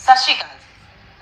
Sat Sri Akal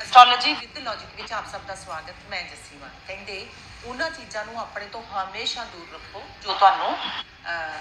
astrology with logic ਵਿੱਚ ਆਪ ਸਭ ਦਾ ਸਵਾਗਤ, ਮੈਂ ਜਸੀਵਾ ਕਹਿੰਦੇ, ਉਹਨਾਂ ਚੀਜ਼ਾਂ ਨੂੰ ਆਪਣੇ ਤੋਂ ਹਮੇਸ਼ਾ ਦੂਰ ਰੱਖੋ, ਜੋ ਤੁਹਾਨੂੰ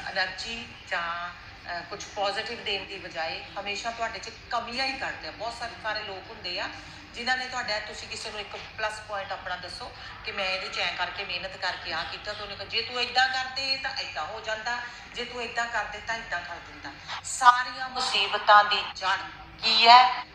એનર્ਜੀ ਜਾਂ ਕੁਝ ਪੋਜ਼ਿਟਿਵ ਦੇਣ ਦੀ ਬਜਾਏ ਹਮੇਸ਼ਾ ਤੁਹਾਡੇ 'ਚ ਕਮੀਆਂ ਹੀ ਕਰਦੇ ਆ। ਬਹੁਤ ਸਾਰੇ ਲੋਕ ਹੁੰਦੇ ਆ, ਜਿਨ੍ਹਾਂ ਨੇ ਤੁਹਾਡਾ, ਤੁਸੀਂ ਕਿਸੇ ਨੂੰ ਇੱਕ ਪਲੱਸ ਪੁਆਇੰਟ ਆਪਣਾ ਦੱਸੋ ਕਿ ਮੈਂ ਇਹਦੇ ਚ ਐ ਕਰਕੇ ਮਿਹਨਤ ਕਰਕੇ ਆ ਕੀਤਾ ਤਾਂ ਉਹਨੇ ਜੇ ਤੂੰ ਇਦਾਂ ਕਰਦੇ ਤਾਂ ਇਦਾਂ ਹੋ ਜਾਂਦਾ, ਜੇ ਤੂੰ ਇਦਾਂ ਕਰਦੇ ਤਾਂ ਇਦਾਂ ਕਰ ਦਿੰਦਾ। ਸਾਰੀਆਂ ਮੁਸੀਬਤਾਂ ਦੀ ਜੜ ਕੀ ਹੈ?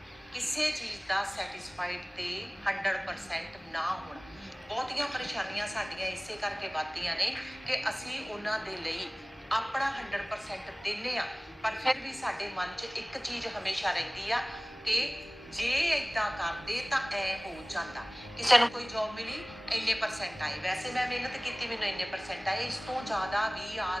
ਕਿਸੇ ਚੀਜ਼ ਦਾ ਸੈਟੀਸਫਾਈਡ ਤੇ 100% ਨਾ ਹੋਣਾ। ਬਹੁਤੀਆਂ ਪਰੇਸ਼ਾਨੀਆਂ ਸਾਡੀਆਂ ਇਸੇ ਕਰਕੇ ਵੱਧਦੀਆਂ ਨੇ ਕਿ ਅਸੀਂ ਉਹਨਾਂ ਦੇ ਲਈ ਆਪਣਾ 100% ਦਿੰਨੇ ਆ। ਪਰ ਫਿਰ ਵੀ ਸਾਡੇ ਮਨ 'ਚ ਇੱਕ ਚੀਜ਼ ਹਮੇਸ਼ਾ ਰਹਿੰਦੀ ਆ ਕਿ ਜੇ ਇਦਾਂ ਕਰਦੇ ਤਾਂ ਐ ਹੋ ਜਾਂਦਾ। ਕਿਸੇ ਨੂੰ ਕੋਈ ਜੌਬ ਮਿਲੀ, ਇੰਨੇ ਪਰਸੈਂਟ ਆਏ। ਵੈਸੇ ਮੈਂ ਮਿਹਨਤ ਕੀਤੀ, ਮੈਨੂੰ ਇੰਨੇ ਪਰਸੈਂਟ ਆਏ। ਇਸ ਤੋਂ ਜ਼ਿਆਦਾ ਵੀ ਆ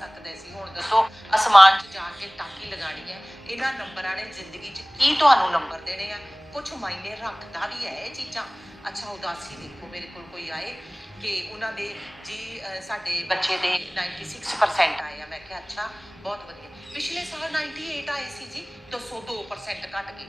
ਸਕਦੇ ਸੀ। ਹੁਣ ਦੱਸੋ, ਅਸਮਾਨ 'ਚ ਜਾ ਕੇ ਟਾਕੀ ਲਗਾਣੀ ਹੈ। ਇਹਨਾਂ ਨੰਬਰਾਂ ਨੇ ਜ਼ਿੰਦਗੀ 'ਚ ਕੀ ਤੁਹਾਨੂੰ ਨੰਬਰ ਦੇਣੇ ਆ? ਕੁਝ ਮਾਇਨੇ ਰੱਖਦਾ ਵੀ ਹੈ ਇਹ ਚੀਜ਼ਾਂ। ਅੱਛਾ, ਉਦਾਸੀ ਦੇਖੋ, ਮੇਰੇ ਕੋਲ ਕੋਈ ਆਏ ਕਿ ਉਹਨਾਂ ਦੇ ਜੀ ਸਾਡੇ ਬੱਚੇ ਦੇ 96% ਆਏ ਆ। ਮੈਂ ਕਿਹਾ, ਅੱਛਾ, ਬਹੁਤ ਵਧੀਆ। ਪਿਛਲੇ ਸਾਲ 98 ਆਏ ਸੀ ਜੀ। ਦੱਸੋ 2% ਘਟ ਗਏ।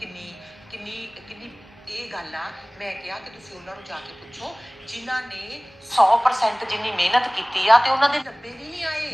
ਕਿੰਨੀ ਕਿੰਨੀ ਕਿੰਨੀ ਇਹ ਗੱਲ ਆ, ਮੈਂ ਕਿਹਾ ਕਿ ਤੁਸੀਂ ਉਹਨਾਂ ਨੂੰ ਜਾ ਕੇ ਪੁੱਛੋ, ਜਿਨ੍ਹਾਂ ਨੇ 100% ਜਿੰਨੀ ਮਿਹਨਤ ਕੀਤੀ ਆ ਤੇ ਉਹਨਾਂ ਦੇ 90 ਵੀ ਨਹੀਂ ਆਏ।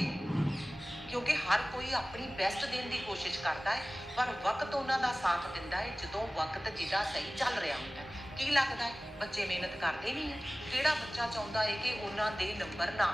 ਕਿਉਂਕਿ ਹਰ ਕੋਈ ਆਪਣੀ ਬੈਸਟ ਦੇਣ ਦੀ ਕੋਸ਼ਿਸ਼ ਕਰਦਾ ਹੈ, ਪਰ ਵਕਤ ਉਹਨਾਂ ਦਾ ਸਾਥ ਦਿੰਦਾ ਹੈ, ਜਦੋਂ ਵਕਤ ਜਿਹਦਾ ਸਹੀ ਚੱਲ ਰਿਹਾ ਹੁੰਦਾ ਹੈ। ਕੀ ਲੱਗਦਾ ਹੈ, ਬੱਚੇ ਮਿਹਨਤ ਕਰਦੇ ਨਹੀਂ ਹੈ? ਕਿਹੜਾ ਬੱਚਾ ਚਾਹੁੰਦਾ ਹੈ ਕਿ ਉਹਨਾਂ ਦੇ ਨੰਬਰ ਨਾ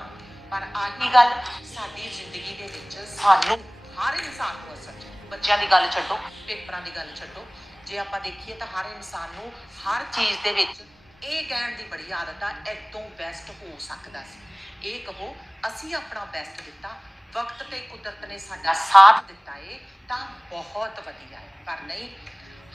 ਪਰ ਆਹੀ ਗੱਲ ਸਾਡੀ ਜ਼ਿੰਦਗੀ ਦੇ ਵਿੱਚ ਸਾਨੂੰ ਹਰ ਇਨਸਾਨ ਨੂੰ ਅਸਰ 'ਚ ਬੱਚਿਆਂ ਦੀ ਗੱਲ ਛੱਡੋ, ਪੇਪਰਾਂ ਦੀ ਗੱਲ ਛੱਡੋ। ਜੇ ਆਪਾਂ ਦੇਖੀਏ ਤਾਂ ਹਰ ਇਨਸਾਨ ਨੂੰ ਹਰ ਚੀਜ਼ ਦੇ ਵਿੱਚ ਇਹ ਕਹਿਣ ਦੀ ਬੜੀ ਆਦਤ ਆ ਇਦੋਂ ਬੈਸਟ ਹੋ ਸਕਦਾ ਸੀ। ਇਹ ਕਹੋ, ਅਸੀਂ ਆਪਣਾ ਬੈਸਟ ਦਿੱਤਾ, ਵਕਤ ਤੇ ਕੁਦਰਤ ਨੇ ਸਾਡਾ ਸਾਥ ਦਿੱਤਾ ਏ, ਤਾਂ ਬਹੁਤ ਵਧੀਆ ਹੈ ਪਰ ਨਹੀਂ,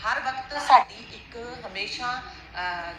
ਹਰ ਵਕਤ ਸਾਡੀ ਇੱਕ ਹਮੇਸ਼ਾ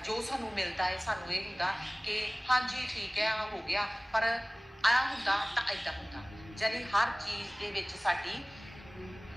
ਜੋ ਸਾਨੂੰ ਮਿਲਦਾ ਹੈ ਸਾਨੂੰ ਇਹ ਹੁੰਦਾ ਕਿ ਹਾਂਜੀ, ਠੀਕ ਹੈ, ਆ ਹੋ ਗਿਆ, ਪਰ ਆਇਆ ਹੁੰਦਾ ਤਾਂ ਏਦਾਂ ਹੁੰਦਾ। ਯਾਨੀ ਹਰ ਚੀਜ਼ ਦੇ ਵਿੱਚ ਸਾਡੀ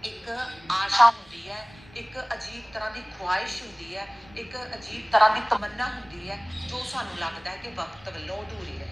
ਇੱਕ ਆਸ਼ਾ ਹੁੰਦੀ ਹੈ, ਇੱਕ ਅਜੀਬ ਤਰ੍ਹਾਂ ਦੀ ਖੁਆਇਸ਼ ਹੁੰਦੀ ਹੈ, ਇੱਕ ਅਜੀਬ ਤਰ੍ਹਾਂ ਦੀ ਤਮੰਨਾ ਹੁੰਦੀ ਹੈ, ਜੋ ਸਾਨੂੰ ਲੱਗਦਾ ਹੈ ਕਿ ਵਕਤ ਵੱਲੋਂ ਅਧੂਰੀ ਹੈ।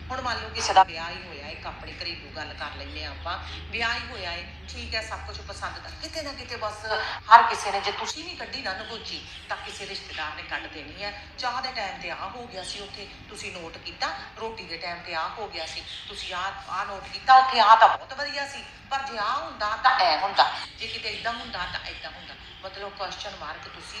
ਹੁਣ ਮੰਨ ਲਓ ਕਿਸੇ ਦਾ ਵਿਆਹ ਹੀ ਹੋਇਆ, ਇੱਕ ਆਪਣੀ ਘਰੇਲੂ ਗੱਲ ਕਰ ਲੈਂਦੇ ਹਾਂ ਆਪਾਂ, ਵਿਆਹ ਹੀ ਹੋਇਆ ਹੈ ਠੀਕ ਹੈ, ਸਭ ਕੁਝ ਪਸੰਦ ਦਾ ਕਿਤੇ ਨਾ ਕਿਤੇ ਬਸ ਹਰ ਕਿਸੇ ਨੇ ਜੇ ਤੁਸੀਂ ਵੀ ਕੱਢੀ ਨਾ ਨਗੋਚੀ, ਤਾਂ ਕਿਸੇ ਰਿਸ਼ਤੇਦਾਰ ਨੇ ਕੱਢ ਦੇਣੀ ਹੈ। ਚਾਹ ਦੇ ਟਾਈਮ ਤੇ ਆਹ ਹੋ ਗਿਆ ਸੀ ਉੱਥੇ, ਤੁਸੀਂ ਨੋਟ ਕੀਤਾ, ਰੋਟੀ ਦੇ ਟਾਈਮ ਤੇ ਆਹ ਹੋ ਗਿਆ ਸੀ, ਤੁਸੀਂ ਆਹ ਆਹ ਨੋਟ ਕੀਤਾ, ਉੱਥੇ ਆਹ ਤਾਂ ਬਹੁਤ ਵਧੀਆ ਸੀ, ਪਰ ਜੇ ਆਹ ਹੁੰਦਾ, ਤਾਂ ਐ ਹੁੰਦਾ, ਜੇ ਕਿਤੇ ਇਦਾਂ ਹੁੰਦਾ, ਤਾਂ ਇਦਾਂ ਹੁੰਦਾ। ਮਤਲਬ ਕੁਐਸਚਨ ਮਾਰਕ ਤੁਸੀਂ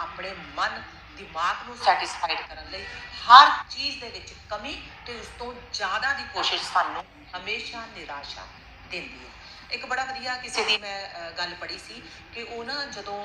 ਆਪਣੇ ਮਨ ਦਿਮਾਗ ਨੂੰ ਸੈਟੀਸਫਾਈਡ ਕਰਨ ਲਈ ਹਰ ਚੀਜ਼ ਦੇ ਵਿੱਚ ਕਮੀ ਤੇ ਉਸ ਤੋਂ ਜ਼ਿਆਦਾ ਦੀ ਕੋਸ਼ਿਸ਼ ਸਾਨੂੰ ਹਮੇਸ਼ਾ ਨਿਰਾਸ਼ਾ ਦਿੰਦੀ ਹੈ। ਇੱਕ ਬੜਾ ਵਧੀਆ ਕਿਸੇ ਦੀ ਮੈਂ ਗੱਲ ਪੜ੍ਹੀ ਸੀ ਕਿ ਉਹ ਨਾ ਜਦੋਂ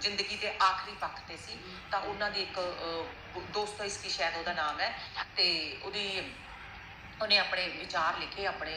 ਜ਼ਿੰਦਗੀ ਦੇ ਆਖਰੀ ਪੱਖ ਤੇ ਸੀ ਤਾਂ ਉਹਨਾਂ ਦੀ ਇੱਕ ਅਹ, ਦੋਸਤੋਇਸਕੀ ਸ਼ਾਇਦ ਉਹਦਾ ਨਾਮ ਹੈ ਤੇ ਉਹਦੀ ਉਹਨੇ ਆਪਣੇ ਵਿਚਾਰ ਲਿਖੇ ਆਪਣੇ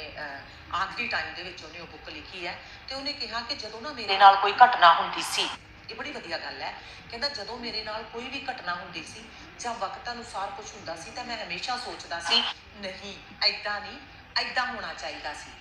ਆਖਰੀ ਟਾਈਮ ਦੇ ਵਿੱਚ ਉਹਨੇ ਉਹ ਬੁੱਕ ਲਿਖੀ ਹੈ ਤੇ ਉਹਨੇ ਕਿਹਾ ਕਿ ਜਦੋਂ ਨਾ ਮੇਰੇ ਨਾਲ ਕੋਈ ਘਟਨਾ ਹੁੰਦੀ ਸੀ ਇਹ ਬੜੀ ਵਧੀਆ ਗੱਲ ਹੈ। ਕਹਿੰਦਾ ਜਦੋਂ ਮੇਰੇ ਨਾਲ ਕੋਈ ਵੀ ਘਟਨਾ ਹੁੰਦੀ ਸੀ ਜਾਂ ਵਕਤ ਅਨੁਸਾਰ ਕੁਝ ਹੁੰਦਾ ਸੀ ਤਾਂ ਮੈਂ ਹਮੇਸ਼ਾ ਸੋਚਦਾ ਸੀ, ਨਹੀਂ ਐਦਾਂ ਨਹੀਂ ਐਦਾਂ ਹੋਣਾ ਚਾਹੀਦਾ ਸੀ।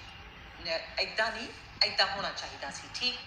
ਐਦਾਂ ਨਹੀਂ ਐਦਾਂ ਹੋਣਾ ਚਾਹੀਦਾ ਸੀ, ਠੀਕ?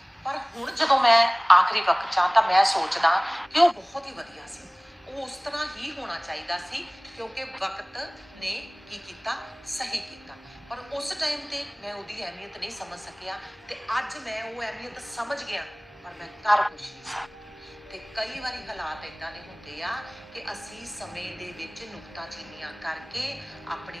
ਪਰ ਹੁਣ ਜਦੋਂ ਮੈਂ ਆਖਰੀ ਵਕਤ ਚਾਹ ਤਾਂ ਮੈਂ ਸੋਚਦਾ ਕਿ ਉਹ ਬਹੁਤ ਹੀ ਵਧੀਆ ਸੀ। ਉਹ ਉਸ ਤਰ੍ਹਾਂ ਹੀ ਹੋਣਾ ਚਾਹੀਦਾ ਸੀ ਕਿਉਂਕਿ ਵਕਤ ਨੇ ਕੀ ਕੀਤਾ? ਸਹੀ ਕੀਤਾ। ਪਰ ਉਸ ਟਾਈਮ ਤੇ ਮੈਂ ਉਹਦੀ ਅਹਿਮੀਅਤ ਨਹੀਂ ਸਮਝ ਸਕਿਆ ਤੇ ਅੱਜ ਮੈਂ ਉਹ ਅਹਿਮੀਅਤ ਸਮਝ ਗਿਆ। ਪਰ ਮੈਂ ਕਰ ਕੁਛ ਨਹੀਂ ਸਕਦੀ। ਤੇ ਕਈ ਵਾਰੀ ਹਾਲਾਤ ਇਦਾਂ ਦੇ ਹੁੰਦੇ ਆ ਕਿ ਅਸੀਂ ਸਮੇਂ ਦੇ ਵਿੱਚ ਨੁਕਤਾਚੀਨੀਆਂ ਕਰਕੇ ਆਪਣੀ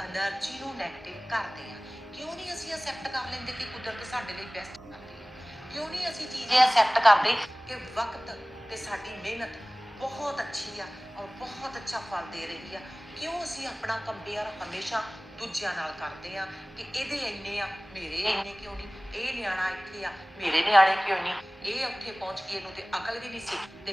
એનર્ਜੀ ਨੂੰ 네ਗੇਟਿਵ ਕਰਦੇ ਆ। ਕਿਉਂ ਨਹੀਂ ਅਸੀਂ ਅਸੈਪਟ ਕਰ ਲੈਂਦੇ ਕਿ ਕੁਦਰਤ ਸਾਡੇ ਲਈ ਬੈਸਟ ਕਰਦੀ ਹੈ ਕਿਉਂ ਨਹੀਂ ਅਸੀਂ ਚੀਜ਼ਾਂ ਅਸੈਪਟ ਕਰਦੇ ਕਿ ਵਕਤ ਤੇ ਸਾਡੀ ਮਿਹਨਤ ਬਹੁਤ ਅੱਛੀ ਆ ਔਰ ਬਹੁਤ ਅੱਛਾ ਫਲ ਦੇ ਰਹੀ ਆ? ਕਿਉਂ ਅਸੀਂ ਆਪਣਾ ਕੰਪੇਅਰ ਹਮੇਸ਼ਾ ਦੂਜਿਆਂ ਨਾਲ ਕਰਦੇ ਆ ਕਿ ਇਹਦੇ ਇੰਨੇ ਆ ਮੇਰੇ ਇੰਨੇ ਕਿਉਂ ਨਹੀਂ? ਇਹ ਨਿਆਣਾ ਇੱਥੇ ਆ ਮੇਰੇ ਨਿਆਣੇ ਕਿਉਂ ਨਹੀਂ? ਇਹ ਉੱਥੇ ਪਹੁੰਚ ਗਈ ਇਹਨੂੰ ਤੇ ਅਕਲ ਵੀ ਨਹੀਂ ਸੀ। ਤੇ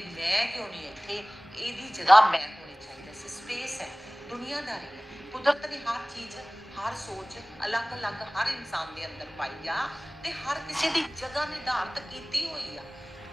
ਮੈਂ ਕਿਉਂ ਨਹੀਂ ਇੱਥੇ? ਇਹਦੀ ਜਗ੍ਹਾ ਮੈਂ ਹੋਣੀ ਚਾਹੀਦੀ ਸੀ। ਸਪੇਸ ਹੈ ਦੁਨੀਆਦਾਰੀ ਹੈ। ਕੁਦਰਤ ਨੇ ਹਰ ਚੀਜ਼ ਹਰ ਸੋਚ ਅਲੱਗ-ਅਲੱਗ ਹਰ ਇਨਸਾਨ ਦੇ ਅੰਦਰ ਪਾਈ ਆ ਤੇ ਹਰ ਕਿਸੇ ਦੀ ਜਗ੍ਹਾ ਨਿਰਧਾਰਤ ਕੀਤੀ ਹੋਈ ਆ।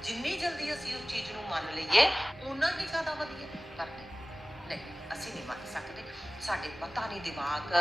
ਜਿੰਨੀ ਜਲਦੀ ਅਸੀਂ ਉਸ ਚੀਜ਼ ਨੂੰ ਮੰਨ ਲਈਏ ਉਨਾ ਹੀ ਜ਼ਿਆਦਾ ਵਧੀਆ। ਪਰ ਨਹੀਂ, ਅਸੀਂ ਨਹੀਂ ਮੰਨ ਸਕਦੇ। ਸਾਡੇ ਪਤਾ ਨਹੀਂ ਦਿਮਾਗ,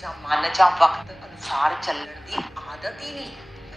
ਜਾਂ ਮਨ, ਜਾਂ ਵਕਤ ਅਨੁਸਾਰ ਚੱਲਣ ਦੀ ਆਦਤ ਹੀ ਨਹੀਂ।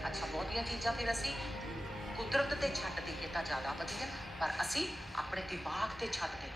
ਅੱਛਾ ਬਹੁਤੀਆਂ ਚੀਜ਼ਾਂ ਫਿਰ ਅਸੀਂ ਕੁਦਰਤ ਤੇ ਛੱਡ ਦਈਏ ਤਾਂ ਜ਼ਿਆਦਾ ਵਧੀਆ, ਪਰ ਅਸੀਂ ਆਪਣੇ ਦਿਮਾਗ ਤੇ ਛੱਡ ਦੇ।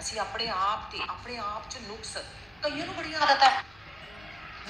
ਅਸੀਂ ਆਪਣੇ ਆਪ ਤੇ, ਆਪਣੇ ਆਪ 'ਚ ਨੁਕਸ, ਕਈਆਂ ਨੂੰ ਬੜੀ ਆਦਤ ਹੈ।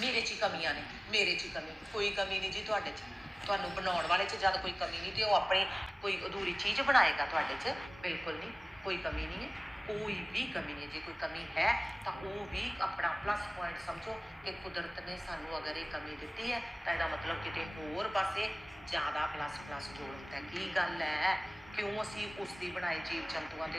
ਮੇਰੇ 'ਚ ਹੀ ਕਮੀਆਂ ਨੇ, ਮੇਰੇ 'ਚ ਹੀ ਕਮੀ ਕੋਈ ਕਮੀ ਨਹੀਂ ਜੀ ਤੁਹਾਡੇ 'ਚ। ਤੁਹਾਨੂੰ ਬਣਾਉਣ ਵਾਲੇ 'ਚ ਜਦ ਕੋਈ ਕਮੀ ਨਹੀਂ ਤੇ ਉਹ ਆਪਣੀ ਕੋਈ ਅਧੂਰੀ ਚੀਜ਼ ਬਣਾਏਗਾ ਤੁਹਾਡੇ 'ਚ, ਬਿਲਕੁਲ ਨਹੀਂ, ਕੋਈ ਕਮੀ ਨਹੀਂ ਹੈ। ਕੋਈ ਵੀ ਕਮੀ नहीं ਜੇ ਕੋਈ ਕਮੀ ਹੈ ਤਾਂ ਉਹ ਵੀ ਆਪਣਾ ਪਲੱਸ ਪੁਆਇੰਟ ਸਮਝੋ ਕਿ ਕੁਦਰਤ ਨੇ ਸਾਨੂੰ ਅਗਰ ਇਹ ਕਮੀ ਦਿੱਤੀ ਹੈ ਤਾਂ ਇਹਦਾ ਮਤਲਬ ਕਿਤੇ ਹੋਰ ਪਾਸੇ ਜ਼ਿਆਦਾ ਪਲੱਸ ਪਲੱਸ ਜੋੜ ਦਿੱਤਾ। ਕੀ ਗੱਲ ਹੈ? ਕਿਉਂ ਅਸੀਂ ਉਸ ਦੀ ਬਣਾਈ ਜੀਵ ਜੰਤੂਆਂ ਤੇ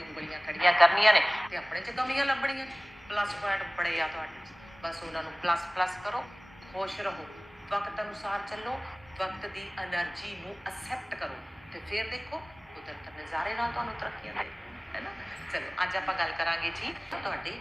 ਉਂਗਲੀਆਂ ਖੜੀਆਂ ਕਰਨੀਆਂ ਨੇ ਤੇ ਆਪਣੇ ਚ ਕਮੀਆਂ ਲੱਭਣੀਆਂ ਪਲੱਸ ਪੁਆਇੰਟ ਬੜੇ ਆ ਤੁਹਾਡੇ ਬਸ ਉਹਨਾਂ ਨੂੰ ਪਲੱਸ ਪਲੱਸ ਕਰੋ, ਖੁਸ਼ ਰਹੋ। ਵਕਤ ਅਨੁਸਾਰ ਚੱਲੋ, ਵਕਤ ਦੀ એનર્ਜੀ ਨੂੰ ਅਕਸੈਪਟ ਕਰੋ ਤੇ ਫਿਰ ਦੇਖੋ ਕੁਦਰਤ ਨਜ਼ਾਰੇ ਨਾਲ ਤੁਹਾਨੂੰ ਤਰੱਕੀਆਂ ਦੇ ਹੈ ਨਾ? ਚਲੋ, ਅੱਜ ਆਪਾਂ ਗੱਲ ਕਰਾਂਗੇ ਜੀ ਤੁਹਾਡੇ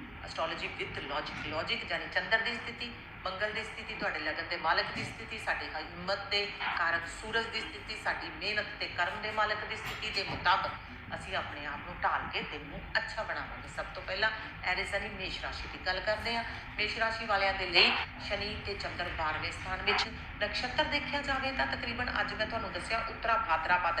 ਐਸਟ੍ਰੋਲੋਜੀ ਵਿਦ ਲੌਜੀਕ ਲੌਜੀਕ ਯਾਨੀ ਚੰਦਰ ਦੀ ਸਥਿਤੀ, ਮੰਗਲ ਦੀ ਸਥਿਤੀ, ਤੁਹਾਡੇ ਲਗਨ ਦੇ ਮਾਲਕ ਦੀ ਸਥਿਤੀ, ਸਾਡੀ ਹਿੰਮਤ ਦੇ ਕਾਰਕ ਸੂਰਜ ਦੀ ਸਥਿਤੀ, ਸਾਡੀ ਮਿਹਨਤ ਤੇ ਕਰਮ ਦੇ ਮਾਲਕ ਦੀ ਸਥਿਤੀ ਦੇ ਮੁਤਾਬਕ ਅਸੀਂ ਆਪਣੇ ਆਪ ਨੂੰ ਢਾਲ ਕੇ ਦਿਨ ਨੂੰ ਅੱਛਾ ਬਣਾਵਾਂਗੇ। ਸਭ ਤੋਂ ਪਹਿਲਾਂ ਐਰਿਸ ਯਾਨੀ ਮੇਸ਼ ਰਾਸ਼ੀ ਦੀ ਗੱਲ ਕਰਦੇ ਹਾਂ। ਮੇਸ਼ ਰਾਸ਼ੀ ਵਾਲਿਆਂ ਦੇ ਲਈ ਸ਼ਨੀ ਤੇ ਚੰਦਰ 12ਵੇਂ ਸਥਾਨ ਵਿੱਚ ਨਕਸ਼ਤਰ ਦੇਖਿਆ ਜਾਵੇ ਤਾਂ ਤਕਰੀਬਨ ਅੱਜ ਮੈਂ ਤੁਹਾਨੂੰ ਦੱਸਿਆ ਉੱਤਰਾ ਭਾਦਰਾਪਦ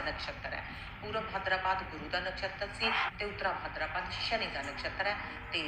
ਨਕਸ਼ਤਰ ਹੈ। ਪੂਰਬ ਭਾਦਰਾਪਦ ਗੁਰੂ ਦਾ ਨਕਸ਼ਤਰ ਸੀ ਤੇ ਉੱਤਰਾ ਭਾਦਰਾਪਦ ਸ਼ਨੀ ਦਾ ਨਕਸ਼ਤਰ ਹੈ ਤੇ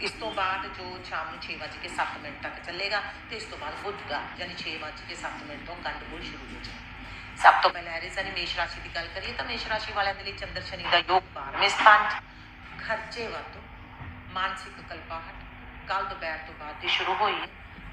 ਇਸ ਤੋਂ ਬਾਅਦ ਜੋ ਸ਼ਾਮ ਨੂੰ 6:07 ਮਿੰਟ ਤੱਕ ਚੱਲੇਗਾ ਤੇ ਇਸ ਤੋਂ ਬਾਅਦ ਬੁੱਧ ਦਾ, ਯਾਨੀ 6:07 ਮਿੰਟ ਤੋਂ ਗੰਡਗੋਲ ਸ਼ੁਰੂ ਹੋ ਜਾਏਗਾ। ਸਭ ਤੋਂ ਪਹਿਲਾਂ ਐਰੀਸ ਅਤੇ ਮੇਸ਼ ਰਾਸ਼ੀ ਦੀ ਗੱਲ ਕਰੀਏ ਤਾਂ ਮੇਸ਼ ਰਾਸ਼ੀ ਵਾਲਿਆਂ ਦੇ ਲਈ ਚੰਦਰ ਸ਼ਨੀ ਦਾ ਯੋਗ 12ਵੇਂ ਸਥਾਨ 'ਚ ਖਰਚੇ ਵਾਧੂ, ਮਾਨਸਿਕ ਕਲਪਾਹਟ ਕੱਲ ਦੁਪਹਿਰ ਤੋਂ ਬਾਅਦ ਦੀ ਸ਼ੁਰੂ ਹੋਈ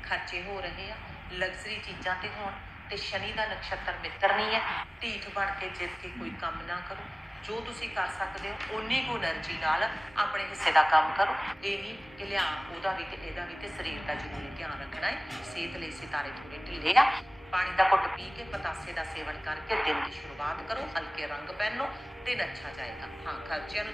ਖਰਚੇ ਹੋ ਰਹੇ ਆ ਲਗਜ਼ਰੀ ਚੀਜ਼ਾਂ ਤੇ ਹੋਣ ਤੇ ਸ਼ਨੀ ਦਾ ਨਕਸ਼ਤਰ ਮਿੱਤਰ ਨਹੀਂ ਹੈ। ਢੀਠ ਬਣ ਕੇ ਜਿੱਦ ਕੇ ਕੋਈ ਕੰਮ ਨਾ ਕਰੋ। ਜੋ ਤੁਸੀਂ ਕਰ ਸਕਦੇ ਹੋ, ਓਨੀ ਕੁ એનર્ਜੀ ਨਾਲ ਆਪਣੇ ਹਿੱਸੇ ਦਾ ਕੰਮ ਕਰੋ। ਇਹ ਵੀ ਕਿ ਲਿਆ, ਉਹਦਾ ਵੀ ਤੇ ਇਹਦਾ ਵੀ ਤੇ ਸਰੀਰ ਦਾ ਜ਼ਰੂਰੀ ਧਿਆਨ ਰੱਖਣਾ ਹੈ। ਸਿਹਤ ਲਈ ਸਿਤਾਰੇ ਥੋੜੇ ਢਿੱਲੇ ਆ। ਪਾਣੀ ਦਾ ਘੁੱਟ ਪੀ ਕੇ ਪਤਾਸੇ ਦਾ ਸੇਵਨ ਕਰਕੇ ਦਿਨ ਦੀ ਸ਼ੁਰੂਆਤ ਕਰੋ, ਹਲਕੇ ਰੰਗ ਪਹਿਨੋ ਦਿਨ ਅੱਛਾ ਜਾਏਗਾ। ਹਾਂ, ਖਰਚਿਆਂ ਨੂੰ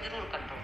ਜ਼ਰੂਰ ਕੰਟਰੋਲ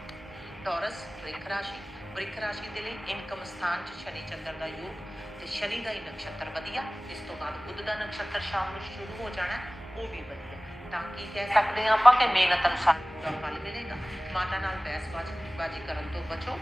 ਟੌਰਸ ਵ੍ਰਿਖ ਰਾਸ਼ੀ। ਵ੍ਰਿਖ ਰਾਸ਼ੀ ਦੇ ਲਈ ਇਨਕਮ ਸਥਾਨ 'ਚ ਸ਼ਨੀ ਚੰਦਰ ਦਾ ਯੋਗ ਤੇ ਸ਼ਨੀ ਦਾ ਹੀ ਨਕਸ਼ਤਰ ਵਧੀਆ। ਇਸ ਤੋਂ ਬਾਅਦ ਬੁੱਧ ਦਾ ਨਕਸ਼ਤਰ ਸ਼ਾਮ ਨੂੰ ਸ਼ੁਰੂ ਹੋ ਜਾਣਾ, ਉਹ ਵੀ ਵਧੀਆ। ਤਾਂ ਕੀ ਕਹਿ ਸਕਦੇ ਹਾਂ ਆਪਾਂ ਕਿ ਮਿਹਨਤ ਅਨੁਸਾਰ ਪੂਰਾ ਫਲ ਮਿਲੇਗਾ। ਮਾਤਾ ਨਾਲ ਬਹਿਸਬਾਜ਼ੀ ਬਾਜੀ ਕਰਨ ਤੋਂ ਬਚੋ।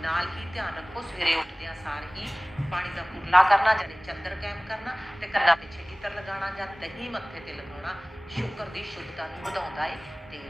ਨਾਲ ਹੀ ਧਿਆਨ ਰੱਖੋ, ਸਵੇਰੇ ਉੱਠਦਿਆਂ ਸਾਰ ਹੀ ਪਾਣੀ ਦਾ ਕੁਰਲਾ ਕਰਨਾ ਜਾਨੀ ਚੰਦਰ ਕੈਮ ਕਰਨਾ ਤੇ ਕੰਨਾਂ ਪਿੱਛੇ ਇਤਰ ਲਗਾਉਣਾ ਜਾਂ ਦਹੀਂ ਮੱਥੇ ਤੇ ਲਗਾਉਣਾ ਸ਼ੁਕਰ ਦੀ ਸ਼ੁੱਧਤਾ ਨੂੰ ਵਧਾਉਂਦਾ ਹੈ ਤੇ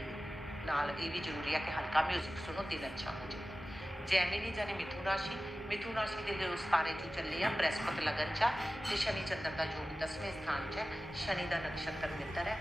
ਨਾਲ ਇਹ ਵੀ ਜ਼ਰੂਰੀ ਹੈ ਕਿ ਹਲਕਾ 뮤직 ਸੁਣੋ, ਦਿਲ ਅੱਛਾ ਹੋ ਜਾਏ ਜੈਮਿਨੀ ਜਾਨੀ ਮਿਥੁਨ ਰਾਸ਼ੀ। ਮਿਥੁਨ ਰਾਸ਼ੀ ਦੇ ਜੋ ਸਤਾਰੇ ਜੋ ਚੱਲੇ ਆ ਬ੍ਰਹਸਪਤ ਲਗਨ ਚ ਆ ਤੇ ਸ਼ਨੀ ਚੰਦਰ ਦਾ ਜੋਗ 10ਵੇਂ ਸਥਾਨ 'ਚ ਹੈ ਸ਼ਨੀ ਦਾ ਨਕਸ਼ਤਰ ਮਿੱਤਰ ਹੈ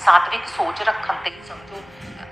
ਸਾਤਵਿਕ ਸੋਚ ਰੱਖਣ ਤੇ ਸਮਝੋ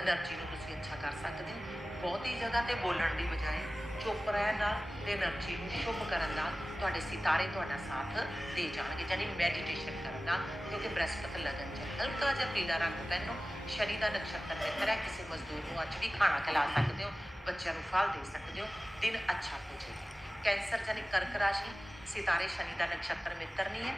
એનર્ਜੀ ਨੂੰ ਤੁਸੀਂ ਅੱਛਾ ਕਰ ਸਕਦੇ ਹੋ। ਬਹੁਤੀ ਜਗ੍ਹਾ ਤੇ ਬੋਲਣ ਦੀ ਬਜਾਏ ਚੁੱਪ ਰਹਿਣ ਨਾਲ ਤੇ એનર્ਜੀ ਨੂੰ ਸ਼ੁਭ ਕਰਨ ਨਾਲ ਤੁਹਾਡੇ ਸਿਤਾਰੇ ਤੁਹਾਡਾ ਸਾਥ ਦੇ ਜਾਣਗੇ, ਯਾਨੀ ਮੈਡੀਟੇਸ਼ਨ ਕਰਨ ਨਾਲ, ਕਿਉਂਕਿ ਬ੍ਰਹਿਸਪਤ ਲਗਨ ਚ ਹਲਕਾ ਜਿਹਾ ਪੀਲਾ ਰੰਗ ਪਹਿਨੋ। ਸ਼ਨੀ ਦਾ ਨਕਸ਼ਤਰ ਬਿਹਤਰ ਹੈ, ਕਿਸੇ ਮਜ਼ਦੂਰ ਨੂੰ ਅੱਜ ਵੀ ਖਾਣਾ ਖਿਲਾ ਸਕਦੇ ਹੋ, ਬੱਚਿਆਂ ਨੂੰ ਫਲ ਦੇ ਸਕਦੇ ਹੋ, ਦਿਨ ਅੱਛਾ ਹੋ ਜਾਏਗਾ ਕੈਂਸਰ ਯਾਨੀ ਕਰਕ ਰਾਸ਼ੀ ਸਿਤਾਰੇ ਸ਼ਨੀ ਦਾ ਨਕਸ਼ਤਰ ਮਿੱਤਰ ਨਹੀਂ ਹੈ,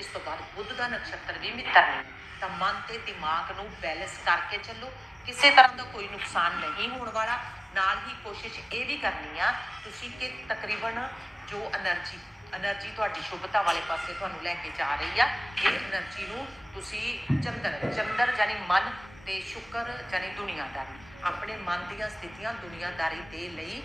ਇਸ ਤੋਂ ਬਾਅਦ ਬੁੱਧ ਦਾ ਨਕਸ਼ਤਰ ਵੀ ਮਿੱਤਰ ਨਹੀਂ ਤਾਂ ਮਨ ਤੇ ਦਿਮਾਗ ਨੂੰ ਬੈਲੈਂਸ ਕਰਕੇ ਚੱਲੋ। ਕਿਸੇ ਤਰ੍ਹਾਂ ਦਾ ਕੋਈ ਨੁਕਸਾਨ ਨਹੀਂ ਹੋਣ ਵਾਲਾ। ਨਾਲ ਹੀ ਕੋਸ਼ਿਸ਼ ਇਹ ਵੀ ਕਰਨੀ ਆ, ਤੁਸੀਂ ਕਿ ਤਕਰੀਬਨ ਜੋ એનર્ਜੀ એનર્ਜੀ ਤੁਹਾਡੀ ਸ਼ੁਭਤਾ ਵਾਲੇ ਪਾਸੇ ਤੁਹਾਨੂੰ ਲੈ ਕੇ ਜਾ ਰਹੀ ਆ, ਇਹ એનર્ਜੀ ਨੂੰ ਤੁਸੀਂ ਚੰਦਰ ਚੰਦਰ ਯਾਨੀ ਮਨ ਤੇ ਸ਼ੁਕਰ ਯਾਨੀ ਦੁਨੀਆਦਾਰੀ, ਆਪਣੇ ਮਨ ਦੀਆਂ ਸਥਿਤੀਆਂ ਦੁਨੀਆਦਾਰੀ ਦੇ ਲਈ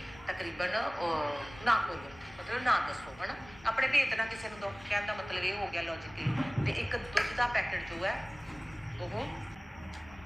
ਤਕਰੀਬਨ ਨਾ ਕੋਈ ਮਤਲਬ ਨਾ ਦੱਸੋ, ਹਨਾ? ਆਪਣੇ ਭੇਤ ਨਾਲ ਕਿਸੇ ਨੂੰ ਦੁੱਖ ਕਹਿਣ ਦਾ ਮਤਲਬ ਇਹ ਹੋ ਗਿਆ ਲੌਜੀਕਲੀ ਤੇ ਇੱਕ ਦੁੱਧ ਦਾ ਪੈਕੇਟ ਜੋ ਹੈ, ਉਹ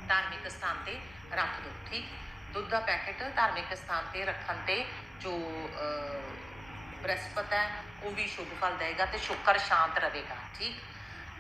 ਧਾਰਮਿਕ ਸਥਾਨ ਤੇ ਰੱਖ ਦਿਓ, ਠੀਕ? ਦੁੱਧ ਦਾ ਪੈਕੇਟ ਧਾਰਮਿਕ ਸਥਾਨ ਤੇ ਰੱਖਣ ਤੇ ਜੋ ਬ੍ਰਹਸਪਤ ਹੈ, ਉਹ ਵੀ ਸ਼ੁਭ ਫਲ ਦੇਗਾ ਤੇ ਸ਼ੁਕਰ ਸ਼ਾਂਤ ਰਹੇਗਾ, ਠੀਕ?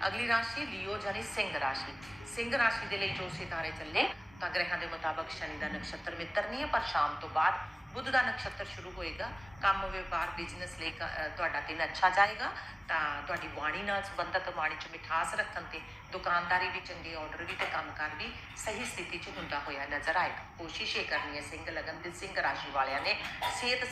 ਅਗਲੀ ਰਾਸ਼ੀ ਲਿਓ ਜਾਨੀ ਸਿੰਘ ਰਾਸ਼ੀ। ਸਿੰਘ ਰਾਸ਼ੀ ਦੇ ਲਈ ਜੋ ਸਿਤਾਰੇ ਚੱਲੇ, ਤਾਂ ਗ੍ਰਹਿਾਂ ਦੇ ਮੁਤਾਬਕ ਸ਼ਨੀ ਦਾ ਨਕਸ਼ਤਰ ਮਿੱਤਰ ਨਹੀਂ ਹੈ, ਪਰ ਸ਼ਾਮ ਤੋਂ ਬਾਅਦ ਬੁੱਧ ਦਾ ਨਕਸ਼ਤਰ ਸ਼ੁਰੂ ਹੋਏਗਾ। ਕੰਮ ਵਪਾਰ ਬਿਜ਼ਨਸ ਲਈ ਕ- ਤੁਹਾਡਾ ਦਿਨ ਅੱਛਾ ਜਾਏਗਾ। ਤਾਂ ਤੁਹਾਡੀ ਬਾਣੀ ਨਾਲ ਸੰਬੰਧਤ ਬਾਣੀ 'ਚ ਮਿਠਾਸ ਰੱਖਣ ਤੇ ਦੁਕਾਨਦਾਰੀ ਵੀ ਚੰਗੇ ਆਰਡਰ ਵੀ ਤੇ ਕੰਮਕਾਰ ਵੀ ਸਹੀ ਸਥਿਤੀ 'ਚ ਹੁੰਦਾ ਹੋਇਆ ਨਜ਼ਰ ਆਏਗਾ। ਕੋਸ਼ਿਸ਼ ਇਹ ਕਰਨੀ ਹੈ, ਸਿੰਘ ਲਗਨ ਤੇ ਸਿੰਘ ਰਾਸ਼ੀ ਵਾਲਿਆਂ ਨੇ ਸਿਹਤ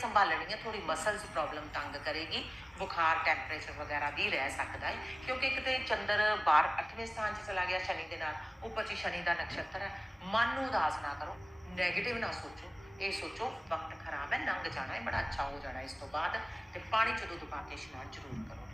ਸੰਭਾਲਣੀ ਹੈ ਥੋੜੀ ਮਸਲਸ ਪ੍ਰੋਬਲਮ ਤੰਗ ਕਰੇਗੀ। ਬੁਖਾਰ ਟੈਂਪਰੇਚਰ ਵਗੈਰਾ ਵੀ ਰਹਿ ਸਕਦਾ ਹੈ। ਕਿਉਂਕਿ ਇੱਕ ਤੇ ਚੰਦਰ ਬਾਹਰ 8ਵੇਂ ਸਥਾਨ 'ਚ ਚਲਾ ਗਿਆ ਸ਼ਨੀ ਦੇ ਨਾਲ ਉੱਪਰ 'ਚ ਸ਼ਨੀ ਦਾ ਨਕਸ਼ਤਰ ਹੈ। ਮਨ ਨੂੰ ਉਦਾਸ ਨਾ ਕਰੋ ਨੈਗੇਟਿਵ ਨਾ ਸੋਚੋ। ਇਹ ਸੋਚੋ ਵਕਤ ਖਰਾਬ ਹੈ ਲੰਘ ਜਾਣਾ ਹੈ, ਬੜਾ ਅੱਛਾ ਹੋ ਜਾਣਾ ਇਸ ਤੋਂ ਬਾਅਦ ਤੇ ਪਾਣੀ ਚ ਦੁੱਧ ਪਾ ਕੇ ਇਸ਼ਨਾਨ ਜ਼ਰੂਰ ਕਰੋ।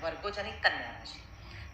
ਵਰਗੋ ਜਾਨੀ ਕੰਨਿਆ ਰਾਸ਼ੀ।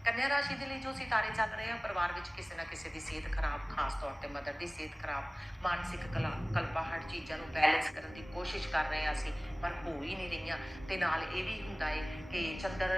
ਕੰਨਿਆ ਰਾਸ਼ੀ ਦੇ ਲਈ ਜੋ ਸਿਤਾਰੇ ਚੱਲ ਰਹੇ ਆ, ਪਰਿਵਾਰ ਵਿੱਚ ਕਿਸੇ ਨਾ ਕਿਸੇ ਦੀ ਸਿਹਤ ਖਰਾਬ, ਖਾਸ ਤੌਰ ਤੇ ਮਦਰ ਦੀ ਸਿਹਤ ਖਰਾਬ, ਮਾਨਸਿਕ ਕਲਪਾਹਟ ਚੀਜ਼ਾਂ ਨੂੰ ਬੈਲੈਂਸ ਕਰਨ ਦੀ ਕੋਸ਼ਿਸ਼ ਕਰ ਰਹੇ ਆ ਅਸੀਂ, ਪਰ ਹੋ ਹੀ ਨਹੀਂ ਰਹੀਆਂ। ਤੇ ਨਾਲ ਇਹ ਵੀ ਹੁੰਦਾ ਹੈ ਕਿ ਚੰਦਰ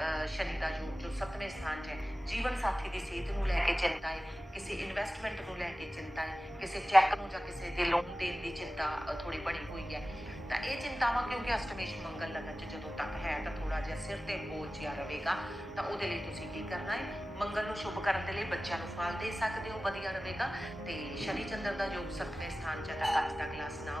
ਸ਼ਨੀ ਦਾ ਯੋਗ ਜੋ 7ਵੇਂ ਸਥਾਨ 'ਚ ਹੈ, ਜੀਵਨ ਸਾਥੀ ਦੀ ਸਿਹਤ ਨੂੰ ਲੈ ਕੇ ਚਿੰਤਾ ਹੈ ਕਿਸੇ ਇਨਵੈਸਟਮੈਂਟ ਨੂੰ ਲੈ ਕੇ ਚਿੰਤਾ ਹੈ ਕਿਸੇ ਚੈੱਕ ਨੂੰ ਜਾਂ ਕਿਸੇ ਦੇ ਲੋਨ ਦੇਣ ਦੀ ਚਿੰਤਾ ਥੋੜੀ ਬਣੀ ਹੋਈ ਹੈ। ਤਾਂ ਇਹ ਚਿੰਤਾਵਾਂ ਕਿਉਂਕਿ ਅਸ਼ਟਮੇਸ਼ ਮੰਗਲ ਲਗਨ ਚ ਜਦੋਂ ਤੱਕ ਹੈ ਤਾਂ ਥੋੜਾ ਜਿਹਾ ਸਿਰ ਤੇ ਬੋਝ ਜਿਹਾ ਰਹੇਗਾ, ਤਾਂ ਉਹਦੇ ਲਈ ਤੁਸੀਂ ਕੀ ਕਰਨਾ ਹੈ? ਮੰਗਲ ਨੂੰ ਸ਼ੁਭ ਕਰਨ ਦੇ ਲਈ ਬੱਚਿਆਂ ਨੂੰ ਫਲ ਦੇ ਸਕਦੇ ਹੋ, ਵਧੀਆ ਰਹੇਗਾ। ਤੇ ਸ਼ਨੀ ਚੰਦਰ ਦਾ ਯੋਗ ਸੱਤਵੇਂ ਸਥਾਨ 'ਚ ਤਾਂ ਕੱਚ ਦਾ ਗਲਾਸ ਨਾ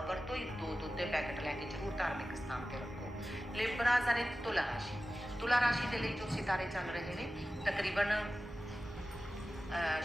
ਵਰਤੋ, ਇੱਕ ਦੋ ਦੁੱਧ ਦੇ ਪੈਕਟ ਲੈ ਕੇ ਜ਼ਰੂਰ ਧਾਰਮਿਕ ਸਥਾਨ ਤੇ ਰੱਖੋ। ਲਿਬਰਾ ਜ਼ਰੇ ਤੁਲਾ ਰਾਸ਼ੀ। ਤੁਲਾ ਰਾਸ਼ੀ ਦੇ ਲਈ ਜੋ ਸਿਤਾਰੇ ਚੱਲ ਰਹੇ ਨੇ, ਤਕਰੀਬਨ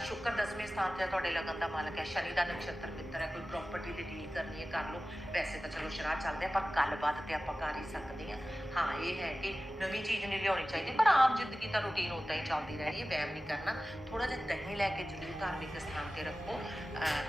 ਸ਼ੁਕਰ ਦਸਵੇਂ ਸਥਾਨ ਤੇ ਤੁਹਾਡੇ ਲਗਨ ਦਾ ਮਾਲਕ ਹੈ। ਸ਼ਨੀ ਦਾ ਨਕਸ਼ਤਰ ਮਿੱਤਰ ਹੈ, ਕੋਈ ਪ੍ਰਾਪਰਟੀ ਦੀ ਡੀਲ ਕਰਨੀ ਹੈ, ਕਰ ਲਓ। ਵੈਸੇ ਤਾਂ ਚਲੋ ਸ਼ਰਾਬ ਚੱਲਦੇ ਆ, ਪਰ ਗੱਲਬਾਤ ਤੇ ਆਪਾਂ ਕਰ ਹੀ ਸਕਦੇ ਹਾਂ। ਹਾਂ, ਇਹ ਹੈ ਕਿ ਨਵੀਂ ਚੀਜ਼ ਨਹੀਂ ਲਿਆਉਣੀ ਚਾਹੀਦੀ, ਪਰ ਆਮ ਜ਼ਿੰਦਗੀ ਤਾਂ ਰੂਟੀਨ ਉਦਾਂ ਹੀ ਚੱਲਦੀ ਰਹਿਣੀ ਹੈ, ਵਹਿਮ ਨਹੀਂ ਕਰਨਾ। ਥੋੜਾ ਜਿਹਾ ਦਹੀਂ ਲੈ ਕੇ ਜ਼ਰੂਰ ਧਾਰਮਿਕ ਸਥਾਨ ਤੇ ਰੱਖੋ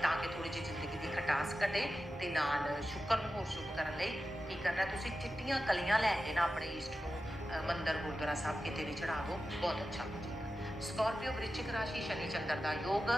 ਤਾਂ ਕਿ ਥੋੜੀ ਜਿਹੀ ਜ਼ਿੰਦਗੀ ਦੀ ਖਟਾਸ ਘਟੇ ਤੇ ਨਾਲ ਸ਼ੁਕਰ ਨੂੰ ਹੋਰ ਸ਼ੁਭ ਕਰਨ ਲਈ ਕੀ ਕਰਨਾ, ਤੁਸੀਂ ਚਿੱਟੀਆਂ ਕਲੀਆਂ ਲੈ ਕੇ ਨਾ ਆਪਣੇ ਈਸਟ ਨੂੰ ਮੰਦਰ ਗੁਰਦੁਆਰਾ ਸਾਹਿਬ ਕਿਤੇ ਵੀ ਚੜਾ ਦਿਓ। ਬਹੁਤ ਅੱਛਾ ਹੋ ਜਾਏਗਾ ਸਕੋਰਪੀਓ ਵ੍ਰਿਚਿਕ ਰਾਸ਼ੀ ਸ਼ਨੀ ਚੰਦਰ ਦਾ ਯੋਗ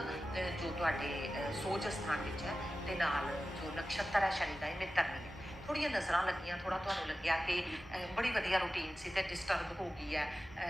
ਜੋ ਤੁਹਾਡੇ ਸੋਚ ਸਥਾਨ ਵਿੱਚ ਹੈ, ਤੇ ਨਾਲ ਜੋ ਨਕਸ਼ਤਰ ਹੈ ਸ਼ਨੀ ਦਾ, ਇਹ ਮਿੱਤਰ ਨਹੀਂ ਹੈ। ਥੋੜੀਆਂ ਨਜ਼ਰਾਂ ਲੱਗੀਆਂ ਥੋੜਾ ਤੁਹਾਨੂੰ ਲੱਗਿਆ ਕਿ ਬੜੀ ਵਧੀਆ ਰੁਟੀਨ ਸੀ ਤੇ ਡਿਸਟਰਬ ਹੋ ਗਈ ਹੈ।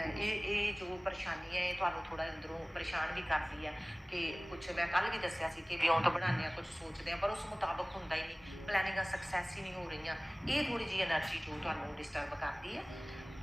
ਇਹ ਇਹ ਜੋ ਪਰੇਸ਼ਾਨੀ ਹੈ, ਇਹ ਤੁਹਾਨੂੰ ਥੋੜਾ ਅੰਦਰੋਂ ਪਰੇਸ਼ਾਨ ਵੀ ਕਰਦੀ ਹੈ ਕਿ ਕੁਝ ਮੈਂ ਕੱਲ ਵੀ ਦੱਸਿਆ ਸੀ ਕਿ ਵਿਉਂਤ ਬਣਾਉਂਦੇ ਆ ਕੁਝ ਸੋਚਦੇ ਆ ਪਰ ਉਸ ਮੁਤਾਬਕ ਹੁੰਦਾ ਹੀ ਨਹੀਂ। ਪਲੈਨਿੰਗਾਂ ਸਕਸੈਸ ਹੀ ਨਹੀਂ ਹੋ ਰਹੀਆਂ। ਇਹ ਥੋੜੀ ਜੀ એનર્ਜੀ ਜੋ ਤੁਹਾਨੂੰ ਡਿਸਟਰਬ ਕਰਦੀ ਹੈ।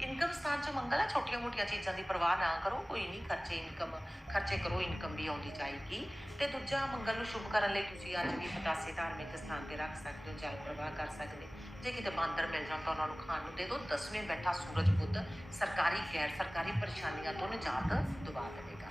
ਇਨਕਮ ਸਥਾਨ 'ਚ ਮੰਗਲ ਆ, ਛੋਟੀਆਂ ਮੋਟੀਆਂ ਚੀਜ਼ਾਂ ਦੀ ਪਰਵਾਹ ਨਾ ਕਰੋ, ਕੋਈ ਨਹੀਂ, ਖਰਚੇ ਇਨਕਮ ਖਰਚੇ ਕਰੋ ਇਨਕਮ ਵੀ ਆਉਂਦੀ ਜਾਏਗੀ। ਤੇ ਦੂਜਾ ਮੰਗਲ ਨੂੰ ਸ਼ੁਭ ਕਰਨ ਲਈ ਤੁਸੀਂ ਅੱਜ ਵੀ ਪਤਾਸੇ ਧਾਰਮਿਕ ਸਥਾਨ ਤੇ ਰੱਖ ਸਕਦੇ ਹੋ ਜਲ ਪ੍ਰਵਾਹ ਕਰ ਸਕਦੇ। ਜੇ ਕਿਤੇ ਬਾਂਦਰ ਮਿਲ ਜਾਣ ਤਾਂ ਉਹਨਾਂ ਨੂੰ ਖਾਣ ਨੂੰ ਦੇ ਦਿਓ, ਦਸਵੇਂ ਬੈਠਾ ਸੂਰਜ ਬੁੱਧ, ਸਰਕਾਰੀ ਗੈਰ ਸਰਕਾਰੀ ਪਰੇਸ਼ਾਨੀਆਂ ਤੋਂ ਨਿਜਾਤ ਦਿਵਾ ਦੇਵੇਗਾ।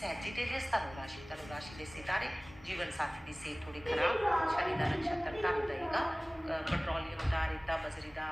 ਸੈਜੀਟੇਰੀਅਸ ਧਨੁ ਰਾਸ਼ੀ ਧਨੁ ਰਾਸ਼ੀ ਦੇ ਸਿਤਾਰੇ, ਜੀਵਨ ਸਾਥੀ ਦੀ ਸਿਹਤ ਥੋੜੀ ਖਰਾਬ, ਸ਼ਨੀ ਦਾ ਨਕਸ਼ਤਰ ਧਨ ਦੇਗਾ ਪੈਟਰੋਲੀਅਮ ਦਾ, ਰੇਤਾ, ਬਜਰੀ ਦਾ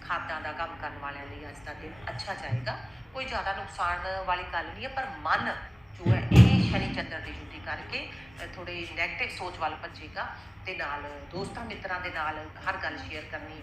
ਖਾਦਾਂ ਦਾ ਕੰਮ ਕਰਨ ਵਾਲਿਆਂ ਲਈ ਅੱਜ ਦਾ ਦਿਨ ਅੱਛਾ ਜਾਏਗਾ। ਕੋਈ ਜ਼ਿਆਦਾ ਨੁਕਸਾਨ ਵਾਲੀ ਗੱਲ ਨਹੀਂ ਹੈ ਪਰ ਮਨ ਜੋ ਹੈ ਇਹ ਸ਼ਨੀ ਚੰਦਰ ਦੀ ਜੁਤੀ ਕਰਕੇ ਅ, ਥੋੜੇ ਨੈਗੇਟਿਵ ਸੋਚ ਵੱਲ ਭੱਜੇਗਾ ਤੇ ਨਾਲ ਦੋਸਤਾਂ ਮਿੱਤਰਾਂ ਦੇ ਨਾਲ ਹਰ ਗੱਲ ਸ਼ੇਅਰ ਕਰਨੀ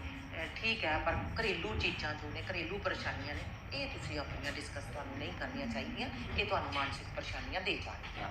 ਠੀਕ ਹੈ ਪਰ ਘਰੇਲੂ ਚੀਜ਼ਾਂ ਜੋ ਨੇ ਘਰੇਲੂ ਪਰੇਸ਼ਾਨੀਆਂ ਨੇ ਇਹ ਤੁਸੀਂ ਆਪਣੀਆਂ ਡਿਸਕਸ ਤੁਹਾਨੂੰ ਨਹੀਂ ਕਰਨੀਆਂ ਚਾਹੀਦੀਆਂ ਇਹ ਤੁਹਾਨੂੰ ਮਾਨਸਿਕ ਪਰੇਸ਼ਾਨੀਆਂ ਦੇ ਜਾਣਗੀਆਂ।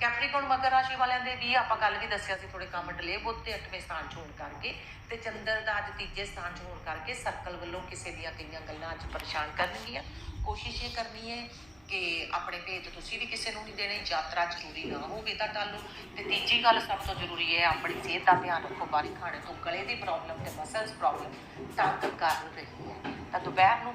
ਕੈਪਰੀਕੌਨ ਮਕਰ ਰਾਸ਼ੀ ਵਾਲਿਆਂ ਦੇ ਵੀ ਆਪਾਂ ਕੱਲ ਵੀ ਦੱਸਿਆ ਸੀ ਥੋੜੇ ਕੰਮ ਡਿਲੇ ਬੁੱਧ ਤੇ 8ਵੇਂ ਸਥਾਨ 'ਚ ਹੋਣ ਕਰਕੇ ਤੇ ਚੰਦਰ ਦਾ ਅੱਜ ਤੀਜੇ ਸਥਾਨ 'ਚ ਹੋਣ ਕਰਕੇ ਸਰਕਲ ਵੱਲੋਂ ਕਿਸੇ ਦੀਆਂ ਕਈਆਂ ਗੱਲਾਂ ਅੱਜ ਪਰੇਸ਼ਾਨ ਕਰਨਗੀਆਂ ਕੋਸ਼ਿਸ਼ ਇਹ ਕਰਨੀ ਹੈ ਕਿ ਆਪਣੇ ਭੇਤ ਤੁਸੀਂ ਵੀ ਕਿਸੇ ਨੂੰ ਨਹੀਂ ਦੇਣੇ, ਯਾਤਰਾ ਜ਼ਰੂਰੀ ਨਾ ਹੋਵੇ ਤਾਂ ਟਾਲੋ ਤੇ ਤੀਜੀ ਗੱਲ ਸਭ ਤੋਂ ਜ਼ਰੂਰੀ ਹੈ, ਆਪਣੀ ਸਿਹਤ ਦਾ ਧਿਆਨ ਰੱਖੋ ਬਾਰੀ ਖਾਣੇ ਤੋਂ ਗਲੇ ਦੀ ਪ੍ਰੋਬਲਮ ਤੇ ਮਸਲਸ ਪ੍ਰੋਬਲਮ ਤੰਗ ਕਰ ਰਹੀ ਹੈ। ਤਾਂ ਦੁਪਹਿਰ ਨੂੰ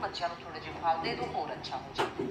ਬੱਚਿਆਂ ਨੂੰ ਥੋੜੇ ਜਿਹੇ ਫਲ ਦੇ ਦਿਓ, ਹੋਰ ਅੱਛਾ ਹੋ ਜਾਵੇ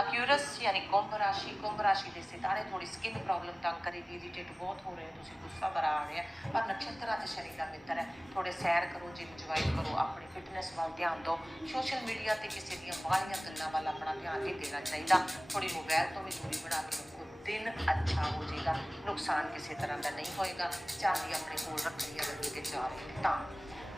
ਅਕਿਊਰਸ ਯਾਨੀ ਕੁੰਭ ਰਾਸ਼ੀ ਕੁੰਭ ਰਾਸ਼ੀ ਦੇ ਸਿਤਾਰੇ ਥੋੜੀ ਸਕਿਨ ਪ੍ਰੋਬਲਮ ਤੰਗ ਕਰੇਗੀ ਇਰੀਟੇਟ ਬਹੁਤ ਹੋ ਰਹੇ ਹੋ, ਤੁਸੀਂ ਗੁੱਸਾ ਬੜਾ ਆ ਰਿਹਾ ਪਰ ਨਕਸ਼ਤਰਾਂ ਤੇ ਸ਼ਨੀ ਦਾ ਮਿੱਤਰ ਹੈ ਥੋੜੇ ਸੈਰ ਕਰੋ ਜਿਮ ਜੁਆਇਨ ਕਰੋ, ਆਪਣੀ ਫਿਟਨੈਸ ਵੱਲ ਧਿਆਨ ਦਿਓ। ਸੋਸ਼ਲ ਮੀਡੀਆ ਤੇ ਕਿਸੇ ਦੀਆਂ ਬਾਹਲੀਆਂ ਗੱਲਾਂ ਵੱਲ ਆਪਣਾ ਧਿਆਨ ਨਹੀਂ ਦੇਣਾ ਚਾਹੀਦਾ। ਥੋੜੀ ਮੋਬਾਈਲ ਤੋਂ ਵੀ ਦੂਰੀ ਬਣਾ ਕੇ ਰੱਖੋ, ਦਿਨ ਅੱਛਾ ਹੋ ਜਾਏਗਾ, ਨੁਕਸਾਨ ਕਿਸੇ ਤਰ੍ਹਾਂ ਦਾ ਨਹੀਂ ਹੋਏਗਾ। ਚਾਂਦੀ ਆਪਣੇ ਕੋਲ ਰੱਖਣੀ ਹੈ ਲੱਗੀ ਤੇ ਜਾ ਤਾਂ।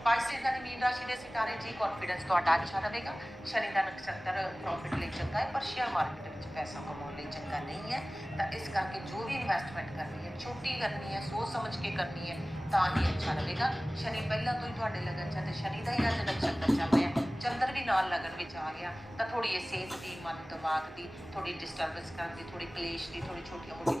ਪਾਈਸੇ ਦਾ ਮੀਨ ਰਾਸ਼ੀ ਦੇ ਸਿਤਾਰੇ ਜੀ ਕੌਨਫੀਡੈਂਸ ਤੁਹਾਡਾ ਅੱਛਾ ਰਹੇਗਾ। ਸ਼ਨੀ ਦਾ ਨਕਸ਼ਤਰ ਪ੍ਰੋਫਿਟ ਲਈ ਚੰਗਾ ਹੈ, ਪਰ ਸ਼ੇਅਰ ਮਾਰਕੀਟ ਵਿੱਚ ਪੈਸਾ ਕਮਾਉਣ ਲਈ ਚੰਗਾ ਨਹੀਂ ਹੈ। ਤਾਂ ਇਸ ਕਰਕੇ ਜੋ ਵੀ ਇਨਵੈਸਟਮੈਂਟ ਕਰਨੀ ਹੈ, ਛੋਟੀ ਕਰਨੀ ਹੈ, ਸੋਚ ਸਮਝ ਕੇ ਕਰਨੀ ਹੈ, ਤਾਂ ਹੀ ਅੱਛਾ ਰਹੇਗਾ। ਸ਼ਨੀ ਪਹਿਲਾਂ ਤੋਂ ਹੀ ਤੁਹਾਡੇ ਲਗਨ ਚ ਹੈ ਤੇ ਸ਼ਨੀ ਦਾ ਹੀ ਅੱਜ ਨਕਸ਼ਤਰ ਚੱਲ ਰਿਹਾ ਚੰਦਰ ਵੀ ਨਾਲ ਲਗਨ ਵਿੱਚ ਆ ਗਿਆ। ਤਾਂ ਥੋੜੀ ਇਹ ਸਿਹਤ ਦੀ, ਮਨ ਦਿਮਾਗ ਦੀ ਥੋੜੀ ਡਿਸਟਰਬੈਂਸ ਕਰਨ ਦੀ ਥੋੜੀ ਕਲੇਸ਼ ਦੀ ਥੋੜੀ ਛੋਟੀਆਂ ਮੋਟੀ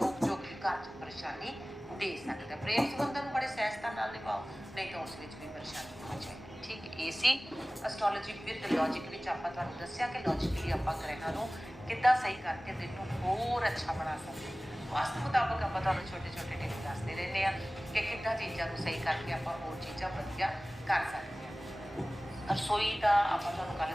ਨੋਕ ਝੋਕ ਘਰ 'ਚ ਪਰੇਸ਼ਾਨੀ ਦੇ ਸਕਦਾ ਹੈ। ਪ੍ਰੇਮ ਸੰਬੰਧਾਂ ਨੂੰ ਬੜੇ ਸਹਿਜਤਾ ਨਾਲ ਨਿਭਾਓ, ਨਹੀਂ ਤਾਂ ਉਸ ਵਿੱਚ ਵੀ ਪਰੇਸ਼ਾਨੀ ਹੋ ਜਾਏਗੀ ਠੀਕ ਇਹ ਸੀ ਅਸਟ੍ਰੋਲੋਜੀ ਵਿਦ ਲੌਜੀਕ ਵਿੱਚ ਆਪਾਂ ਤੁਹਾਨੂੰ ਦੱਸਿਆ ਕਿ ਲੌਜੀਕਲੀ ਆਪਾਂ ਗ੍ਰਹਿਾਂ ਨੂੰ ਕਿੱਦਾਂ ਸਹੀ ਕਰਕੇ ਦਿਨ ਨੂੰ ਹੋਰ ਅੱਛਾ ਬਣਾ ਸਕਦੇ ਵਾਸਤੂ ਮੁਤਾਬਕ ਆਪਾਂ ਤੁਹਾਨੂੰ ਛੋਟੇ ਛੋਟੇ ਟਿਪ ਦੱਸਦੇ ਰਹਿੰਦੇ ਆ ਕਿ ਕਿੱਦਾਂ ਚੀਜ਼ਾਂ ਨੂੰ ਸਹੀ ਕਰਕੇ ਆਪਾਂ ਹੋਰ ਚੀਜ਼ਾਂ ਵਧੀਆ ਕਰ ਸਕਦੇ ਹਾਂ। ਰਸੋਈ ਦਾ ਆਪਾਂ ਤੁਹਾਨੂੰ ਕੱਲ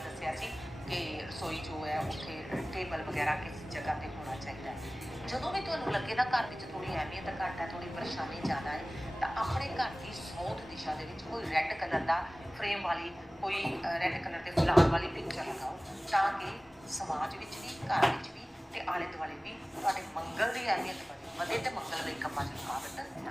ਦੱਸਿਆ ਸੀ ਕਿ ਰਸੋਈ ਜੋ ਹੈ, ਉੱਥੇ ਟੇਬਲ ਵਗੈਰਾ ਕਿਸ ਜਗ੍ਹਾ ਤੇ ਹੋਣਾ ਚਾਹੀਦਾ ਹੈ। ਜਦੋਂ ਵੀ ਤੁਹਾਨੂੰ ਲੱਗੇ ਨਾ ਘਰ ਵਿੱਚ ਥੋੜੀ ਅਹਿਮੀਅਤ ਘੱਟ ਹੈ ਥੋੜੀ ਪਰੇਸ਼ਾਨੀ ਜ਼ਿਆਦਾ ਹੈ, ਤਾਂ ਆਪਣੇ ਘਰ ਦੀ ਸਾਊਥ ਦਿਸ਼ਾ ਦੇ ਵਿੱਚ ਕੋਈ ਰੈੱਡ ਕਲਰ ਦਾ ਫਰੇਮ ਵਾਲੀ, ਕੋਈ ਰੈੱਡ ਕਲਰ ਦੇ ਫਲਾਰ ਵਾਲੀ ਪਿਕਚਰ ਲਗਾਓ, ਤਾਂ ਕਿ ਸਮਾਜ ਵਿੱਚ ਵੀ, ਘਰ ਵਿੱਚ ਵੀ ਤੇ ਆਲੇ ਦੁਆਲੇ ਵੀ ਤੁਹਾਡੇ ਮੰਗਲ ਦੀ ਅਹਿਮੀਅਤ ਵਧੇ ਵਧੇ ਤੇ ਮੰਗਲ ਦੇ ਕੰਮਾਂ 'ਚ ਰੁਕਾਵਟ ਨਾ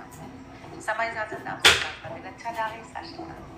ਆਵੇ ਸਮਾਂ ਇਜਾਜ਼ਤ ਦਾ ਕੰਮ ਕਰਨੇ ਅੱਛਾ ਜਾਵੇ, ਸਤਿ ਸ਼੍ਰੀ ਅਕਾਲ।